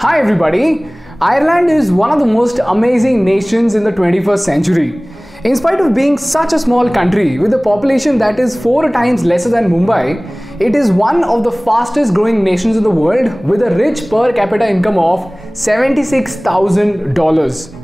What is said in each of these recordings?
Hi, everybody. Ireland is one of the most amazing nations in the 21st century. In spite of being such a small country with a population that is four times lesser than Mumbai, it is one of the fastest growing nations in the world with a rich per capita income of $76,000.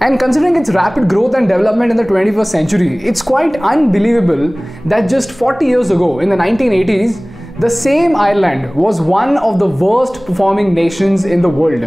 And considering its rapid growth and development in the 21st century, it's quite unbelievable that just 40 years ago, in the 1980s, the same Ireland was one of the worst performing nations in the world.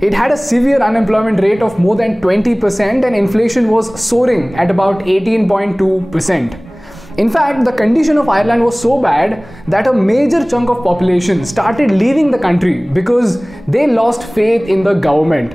It had a severe unemployment rate of more than 20% and inflation was soaring at about 18.2%. In fact, the condition of Ireland was so bad that a major chunk of population started leaving the country because they lost faith in the government.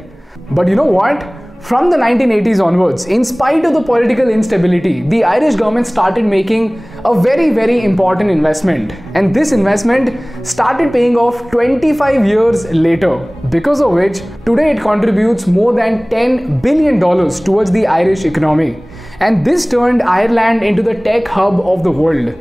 But you know what? From the 1980s onwards, in spite of the political instability, the Irish government started making a very, very important investment. And this investment started paying off 25 years later, because of which today it contributes more than $10 billion towards the Irish economy. And this turned Ireland into the tech hub of the world.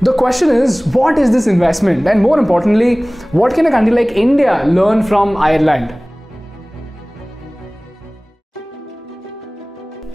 The question is, what is this investment? And more importantly, what can a country like India learn from Ireland?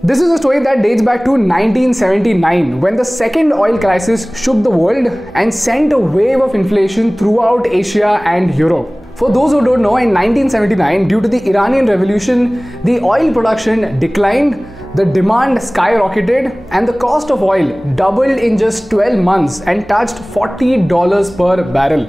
This is a story that dates back to 1979 when the second oil crisis shook the world and sent a wave of inflation throughout Asia and Europe. For those who don't know, in 1979, due to the Iranian Revolution, the oil production declined, the demand skyrocketed, and the cost of oil doubled in just 12 months and touched $40 per barrel.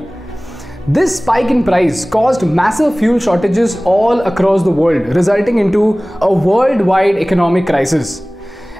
This spike in price caused massive fuel shortages all across the world, resulting into a worldwide economic crisis.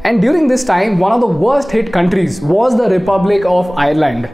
And during this time, one of the worst hit countries was the Republic of Ireland.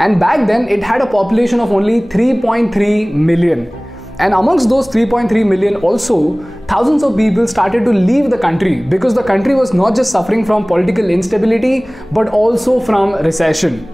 And back then, it had a population of only 3.3 million. And amongst those 3.3 million, also, thousands of people started to leave the country because the country was not just suffering from political instability but also from recession.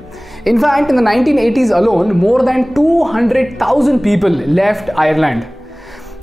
In fact, in the 1980s alone, more than 200,000 people left Ireland.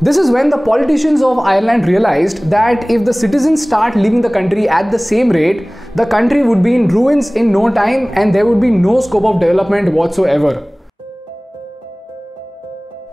This is when the politicians of Ireland realized that if the citizens start leaving the country at the same rate, the country would be in ruins in no time and there would be no scope of development whatsoever.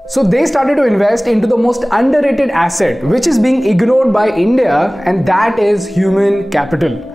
So they started to invest into the most underrated asset, which is being ignored by India, and that is human capital.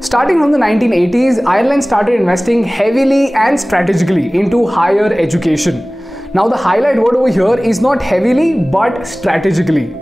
Starting from the 1980s, Ireland started investing heavily and strategically into higher education. Now, the highlight word over here is not heavily but strategically.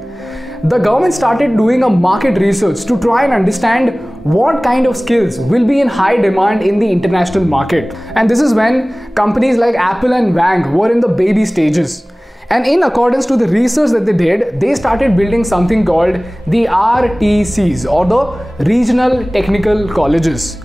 The government started doing a market research to try and understand what kind of skills will be in high demand in the international market. And this is when companies like Apple and Wang were in the baby stages. And in accordance to the research that they did, they started building something called the RTCs or the Regional Technical Colleges.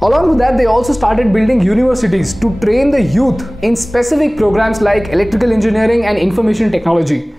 Along with that, they also started building universities to train the youth in specific programs like electrical engineering and information technology.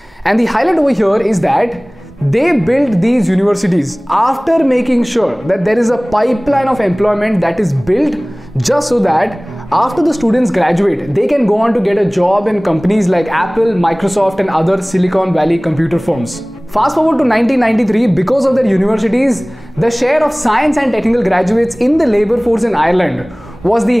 And the highlight over here is that they built these universities after making sure that there is a pipeline of employment that is built just so that after the students graduate, they can go on to get a job in companies like Apple, Microsoft, and other Silicon Valley computer firms. Fast forward to 1993, because of their universities, the share of science and technical graduates in the labor force in Ireland was the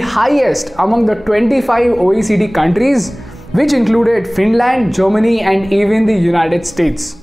highest among the 25 OECD countries, which included Finland, Germany, and even the United States.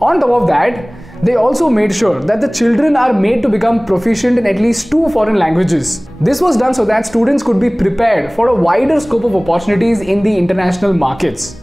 On top of that, they also made sure that the children are made to become proficient in at least two foreign languages. This was done so that students could be prepared for a wider scope of opportunities in the international markets.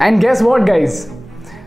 And guess what, guys?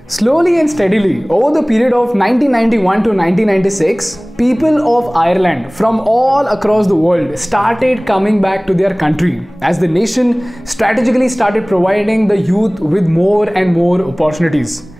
Slowly and steadily, over the period of 1991 to 1996, people of Ireland from all across the world started coming back to their country as the nation strategically started providing the youth with more and more opportunities.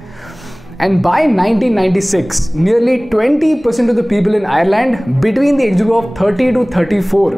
And by 1996, nearly 20% of the people in Ireland between the age group of 30 to 34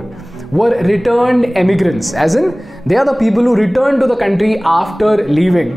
were returned emigrants, as in they are the people who returned to the country after leaving.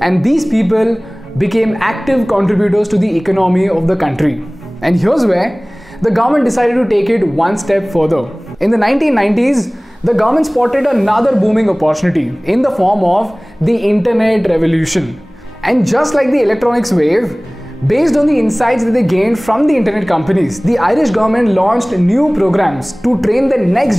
And these people became active contributors to the economy of the country. And here's where the government decided to take it one step further. In the 1990s, the government spotted another booming opportunity in the form of the internet revolution. And just like the electronics wave, based on the insights that they gained from the internet companies, the Irish government launched new programs to train the next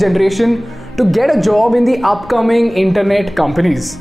generation to get a job in the upcoming internet companies.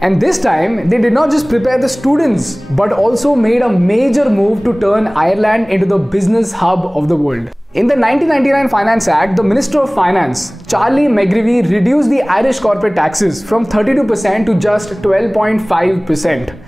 And this time, they did not just prepare the students, but also made a major move to turn Ireland into the business hub of the world. In the 1999 Finance Act, the Minister of Finance, Charlie McCreevy, reduced the Irish corporate taxes from 32% to just 12.5%.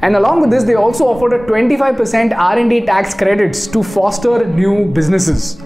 And along with this, they also offered a 25% R&D tax credits to foster new businesses.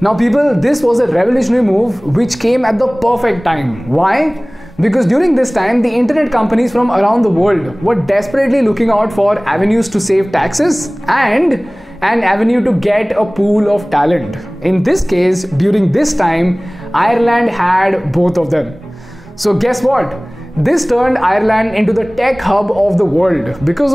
Now people, this was a revolutionary move which came at the perfect time. Why? Because during this time, the internet companies from around the world were desperately looking out for avenues to save taxes and an avenue to get a pool of talent. In this case, during this time, Ireland had both of them. So guess what? This turned Ireland into the tech hub of the world, because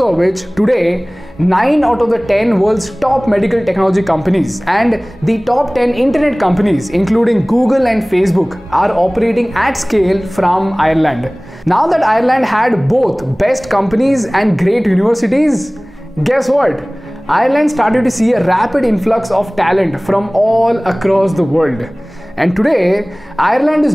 of which today 9 out of the 10 world's top medical technology companies and the top 10 internet companies, including Google and Facebook, are operating at scale from Ireland. Now that Ireland had both best companies and great universities, guess what? Ireland started to see a rapid influx of talent from all across the world. And today, Ireland is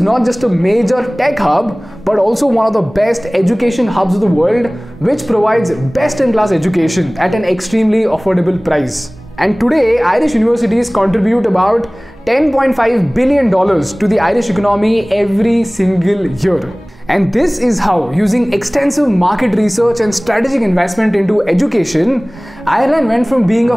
not just a major tech hub, but also one of the best education hubs of the world, which provides best in class education at an extremely affordable price. And today, Irish universities contribute about $10.5 billion to the Irish economy every single year. And this is how, using extensive market research and strategic investment into education, Ireland went from being a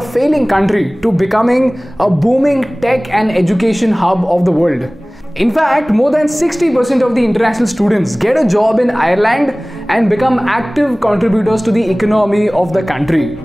failing country to becoming a booming tech and education hub of the world. In fact, more than 60% of the international students get a job in Ireland and become active contributors to the economy of the country.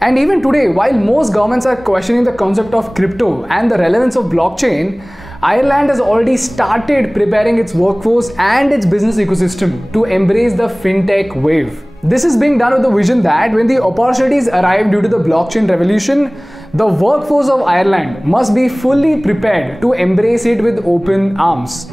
And even today, while most governments are questioning the concept of crypto and the relevance of blockchain, Ireland has already started preparing its workforce and its business ecosystem to embrace the fintech wave. This is being done with the vision that when the opportunities arrive due to the blockchain revolution, the workforce of Ireland must be fully prepared to embrace it with open arms.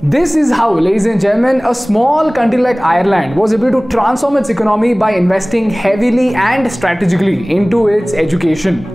This is how, ladies and gentlemen, a small country like Ireland was able to transform its economy by investing heavily and strategically into its education.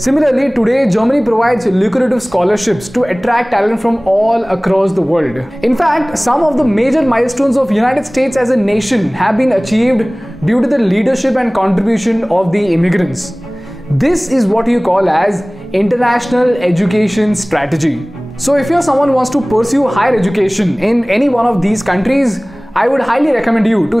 Similarly, today Germany provides lucrative scholarships to attract talent from all across the world. In fact, some of the major milestones of United States as a nation have been achieved due to the leadership and contribution of the immigrants. This is what you call as international education strategy. So if you're someone who wants to pursue higher education in any one of these countries, I would highly recommend you to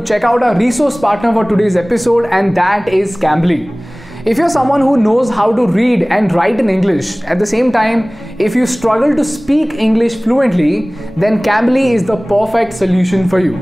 check out our resource partner for today's episode and that is Cambly. If you're someone who knows how to read and write in English, at the same time, if you struggle to speak English fluently, then Cambly is the perfect solution for you.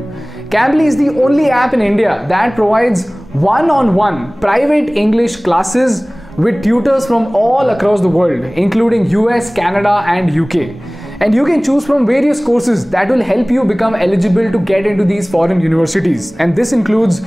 Cambly is the only app in India that provides one-on-one private English classes with tutors from all across the world, including US, Canada and UK. And you can choose from various courses that will help you become eligible to get into these foreign universities. And this includes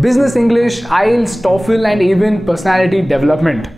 business English, IELTS, TOEFL, and even personality development.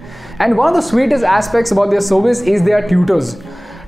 And one of the sweetest aspects about their service is their tutors.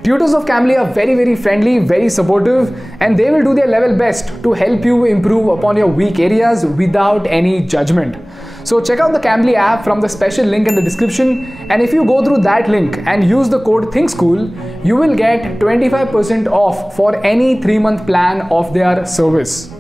Tutors of Cambly are very very friendly, very supportive and they will do their level best to help you improve upon your weak areas without any judgment. So check out the Cambly app from the special link in the description and if you go through that link and use the code ThinkSchool, you will get 25% off for any 3 month plan of their service.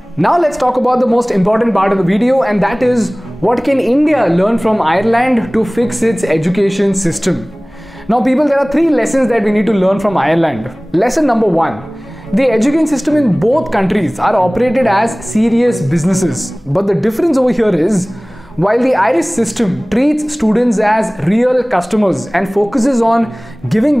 Now let's talk about the most important part of the video and that is what can India learn from Ireland to fix its education system? Now people there are three lessons that we need to learn from Ireland. Lesson number 1. The education system in both countries are operated as serious businesses. But the difference over here is while the Irish system treats students as real customers and focuses on giving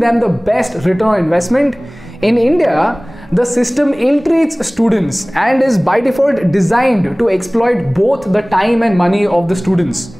them the best return on investment, in India, the system ill-treats students and is by default designed to exploit both the time and money of the students.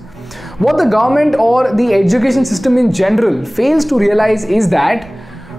What the government or the education system in general fails to realize is that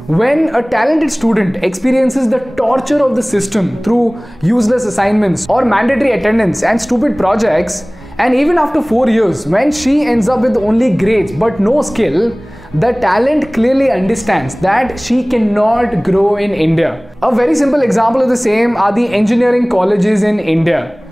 when a talented student experiences the torture of the system through useless assignments or mandatory attendance and stupid projects, and even after four years, when she ends up with only grades but no skill, the talent clearly understands that she cannot grow in India. A very simple example of the same are the engineering colleges in India.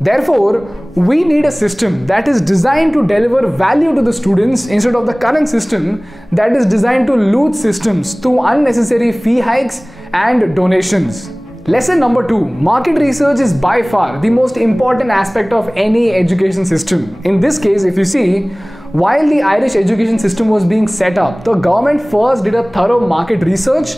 Therefore, we need a system that is designed to deliver value to the students instead of the current system that is designed to loot systems through unnecessary fee hikes and donations. Lesson number two market research is by far the most important aspect of any education system. In this case, if you see, while the Irish education system was being set up, the government first did a thorough market research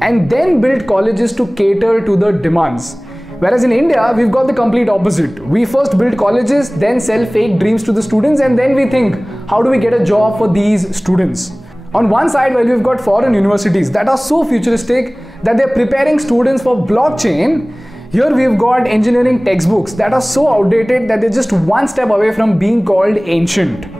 and then built colleges to cater to the demands. Whereas in India, we've got the complete opposite. We first build colleges, then sell fake dreams to the students, and then we think, how do we get a job for these students? On one side, while we've got foreign universities that are so futuristic that they're preparing students for blockchain, here we've got engineering textbooks that are so outdated that they're just one step away from being called ancient.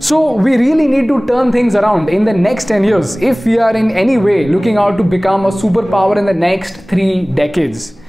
So we really need to turn things around in the next 10 years if we are in any way looking out to become a superpower in the next three decades.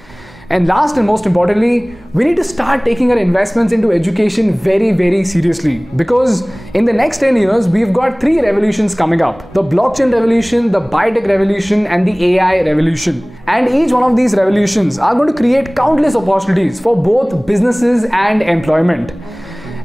And last and most importantly, we need to start taking our investments into education very, very seriously because in the next 10 years, we've got three revolutions coming up the blockchain revolution, the biotech revolution, and the AI revolution. And each one of these revolutions are going to create countless opportunities for both businesses and employment.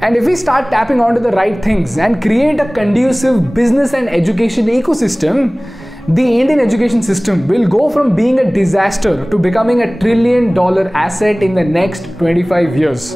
And if we start tapping onto the right things and create a conducive business and education ecosystem, the Indian education system will go from being a disaster to becoming a trillion dollar asset in the next 25 years.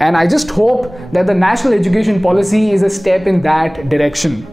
And I just hope that the national education policy is a step in that direction.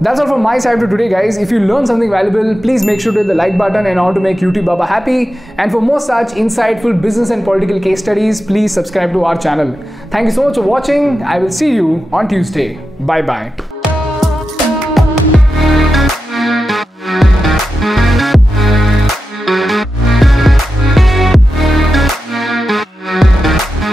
That's all from my side for today, guys. If you learned something valuable, please make sure to hit the like button and how to make YouTube Baba happy. And for more such insightful business and political case studies, please subscribe to our channel. Thank you so much for watching. I will see you on Tuesday. Bye bye.